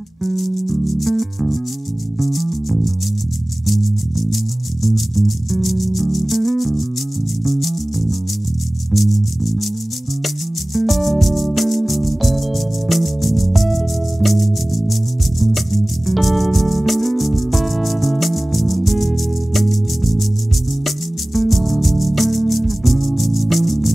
Thank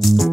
Thank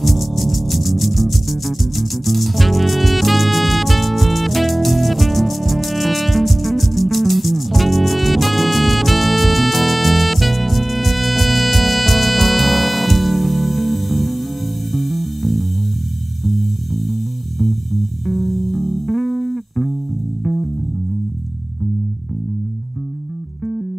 you.